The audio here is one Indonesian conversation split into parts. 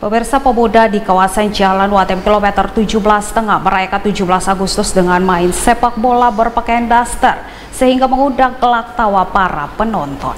Pemirsa pemuda di kawasan Jalan Watem kilometer 17 Tengah merayakan 17 Agustus dengan main sepak bola berpakaian daster sehingga mengundang kelak tawa para penonton.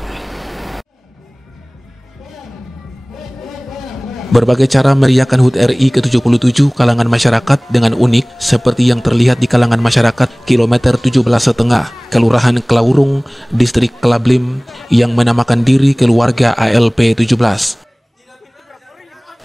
Berbagai cara meriahkan HUT RI ke-77 kalangan masyarakat dengan unik seperti yang terlihat di kalangan masyarakat kilometer 17 setengah, Kelurahan Kelaurung, Distrik Kelablim yang menamakan diri keluarga ALP 17.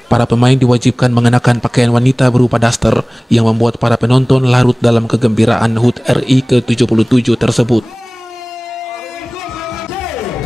Para pemain diwajibkan mengenakan pakaian wanita berupa daster yang membuat para penonton larut dalam kegembiraan HUT RI ke-77 tersebut.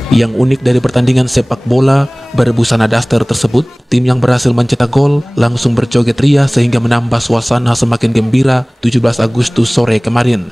Yang unik dari pertandingan sepak bola berbusana daster tersebut, tim yang berhasil mencetak gol langsung berjoget ria sehingga menambah suasana semakin gembira 17 Agustus sore kemarin.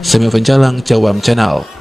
Semi Penjalang Cawam Channel